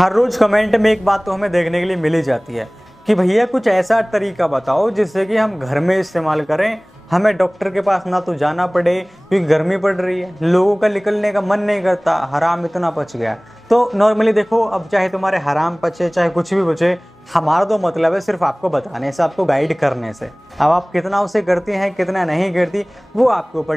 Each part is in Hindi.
हर रोज कमेंट में एक बात तो हमें देखने के लिए मिली जाती है कि भैया कुछ ऐसा तरीका बताओ जिससे कि हम घर में इस्तेमाल करें, हमें डॉक्टर के पास ना तो जाना पड़े, क्योंकि गर्मी पड़ रही है, लोगों का निकलने का मन नहीं करता, हराम इतना पच गया। तो नॉर्मली देखो, अब चाहे तुम्हारे हराम पचे, चाहे कुछ भी बचे हमारा तो मतलब है सिर्फ़ आपको बताने से, आपको गाइड करने से। अब आप कितना उसे करती हैं, कितना नहीं करती, वो आपके ऊपर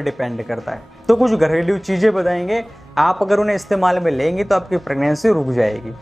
डिपेंड करता है। तो कुछ घरेलू चीज़ें बताएँगे। आप अगर उन्हें इस्तेमाल में लेंगे तो आपकी प्रेगनेंसी रुक जाएगी।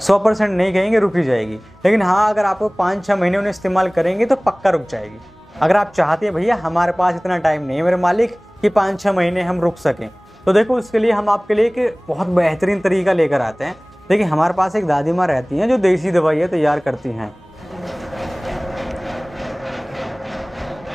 सौ परसेंट नहीं कहेंगे, रुक ही जाएगी। लेकिन हाँ अगर आप पाँच छः महीने उन्हें इस्तेमाल करेंगे तो पक्का रुक जाएगी। अगर आप चाहते हैं, भैया, हमारे पास इतना टाइम नहीं है मेरे मालिक, कि पाँच छः महीने हम रुक सकें। तो देखो, उसके लिए हम आपके लिए एक बहुत बेहतरीन तरीका लेकर आते हैं। देखिए, हमारे पास एक दादी माँ रहती हैं जो देसी दवाइयाँ तैयार करती हैं।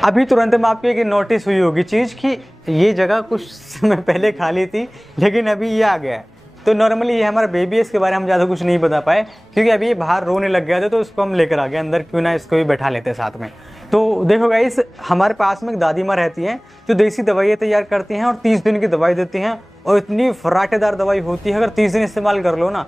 अभी तुरंत में आपकी एक नोटिस हुई होगी चीज़ कि ये जगह कुछ समय पहले खाली थी, लेकिन अभी ये आ गया है। तो नॉर्मली ये हमारा बेबी है, इसके बारे में हम ज़्यादा कुछ नहीं बता पाए, क्योंकि अभी ये बाहर रोने लग गया था तो उसको हम लेकर आ गए, अंदर क्यों ना इसको भी बैठा लेते साथ में। तो देखो गाइस हमारे पास में एक दादी माँ रहती हैं, जो देसी दवाइयाँ तैयार करती हैं और तीस दिन की दवाई देती हैं और इतनी फराटेदार दवाई होती है अगर तीस दिन इस्तेमाल कर लो ना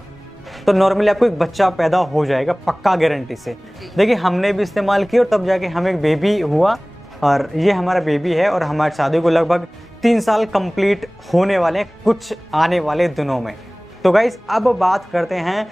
तो नॉर्मली आपको एक बच्चा पैदा हो जाएगा पक्का गारंटी से। देखिए हमने भी इस्तेमाल किया और तब जाके हमें एक बेबी हुआ और ये हमारा बेबी है और हमारे शादी को लगभग तीन साल कंप्लीट होने वाले हैं कुछ आने वाले दिनों में। तो गाइज़ अब बात करते हैं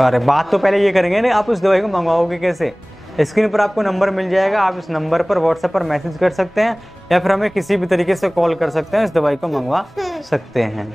अरे बात तो पहले ये करेंगे ना आप उस दवाई को मंगवाओगे कैसे? स्क्रीन पर आपको नंबर मिल जाएगा आप इस नंबर पर व्हाट्सएप पर मैसेज कर सकते हैं या फिर हमें किसी भी तरीके से कॉल कर सकते हैं इस दवाई को मंगवा सकते हैं।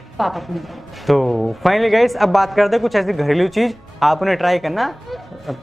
तो फाइनली गाइस अब बात करते हैं कुछ ऐसी घरेलू चीज़ आप उन्हें ट्राई करना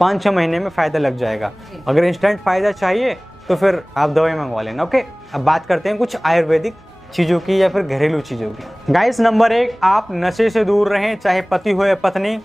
पाँच छः महीने में फ़ायदा लग जाएगा। अगर इंस्टेंट फ़ायदा चाहिए तो फिर आप दवाई मंगवा लेना ओके अब बात करते हैं कुछ आयुर्वेदिक चीज़ों की या फिर घरेलू चीज़ों की। गाइस नंबर एक आप नशे से दूर रहें चाहे पति हो या पत्नी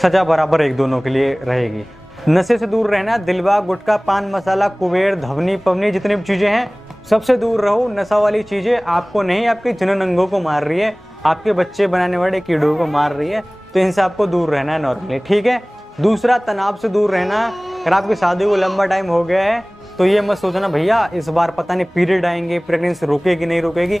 सजा बराबर एक दोनों के लिए रहेगी। नशे से दूर रहना, दिलवा, गुटखा, पान, मसाला, कुबेर, धवनी, पवनी, जितनी भी चीज़ें हैं, सबसे दूर रहो। नशा वाली चीज़ें आपको नहीं, आपके जनन अंगों को मार रही है। आपके बच्चे बनाने वाले कीड़ों को मार रही है। तो इनसे आपको दूर रहना है नॉर्मली ठीक है? दूसरा, तनाव से दूर रहना। अगर आपकी शादी को लंबा टाइम हो गया है तो ये मत सोचना, भैया, इस बार पता नहीं पीरियड आएँगे प्रेगनेंसी रुकेगी, नहीं रुकेगी।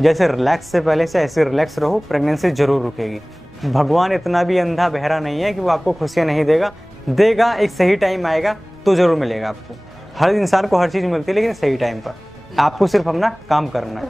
जैसे रिलैक्स से पहले से ऐसे रिलैक्स रहो प्रेगनेंसी ज़रूर रुकेगी। भगवान इतना भी अंधा, बहरा नहीं है कि वो आपको खुशियाँ नहीं देगा। देगा, एक सही टाइम आएगा तो ज़रूर मिलेगा आपको। हर इंसान को हर चीज़ मिलती है, लेकिन सही टाइम पर। आपको सिर्फ़ अपना काम करना है।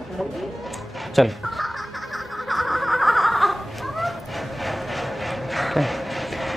चल।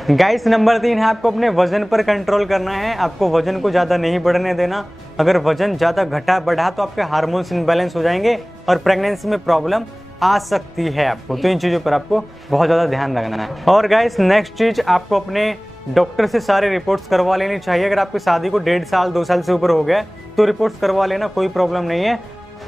गाइस नंबर तीन है आपको अपने वज़न पर कंट्रोल करना है। आपको वज़न को ज़्यादा नहीं बढ़ने देना। अगर वज़न ज़्यादा घटा बढ़ा तो आपके हार्मोन्स इनबैलेंस हो जाएँगे और प्रेगनेंसी में प्रॉब्लम आ सकती है आपको। तो इन चीज़ों पर आपको बहुत ज़्यादा ध्यान रखना है। और गाइस नेक्स्ट चीज़ आपको अपने डॉक्टर से सारे रिपोर्ट्स करवा लेने चाहिए। अगर आपकी शादी को डेढ़ साल, दो साल से ऊपर हो गया तो रिपोर्ट्स करवा लेना, कोई प्रॉब्लम नहीं है।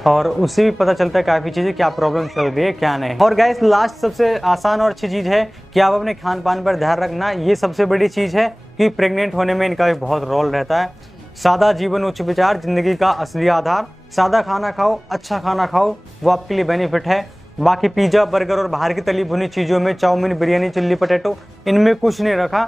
और उससे भी पता चलता है काफ़ी चीज़ें, क्या प्रॉब्लम चल रही है, क्या नहीं। और गैस लास्ट सबसे आसान और अच्छी चीज़ है कि आप अपने खान पान पर ध्यान रखना। ये सबसे बड़ी चीज़ है कि प्रेग्नेंट होने में इनका भी बहुत रोल रहता है। सादा जीवन, उच्च विचार, ज़िंदगी का असली आधार। सादा खाना खाओ अच्छा खाना खाओ, वो आपके लिए बेनिफिट है। बाकी पिज़्ज़ा बर्गर और बाहर की तली भुनी चीज़ों में चाउमीन, बिरयानी, चिल्ली पटेटो इनमें कुछ नहीं रखा।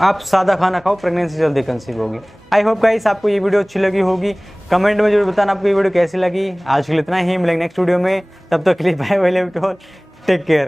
आप सादा खाना खाओ प्रेगनेंसी जल्दी कंसीव होगी। आई होप गाइस आपको ये वीडियो अच्छी लगी होगी। कमेंट में ज़रूर बताना आपको ये वीडियो कैसी लगी। आज के लिए इतना ही, मिलेंगे नेक्स्ट वीडियो में। तब तक के लिए बाय बाय टेक केयर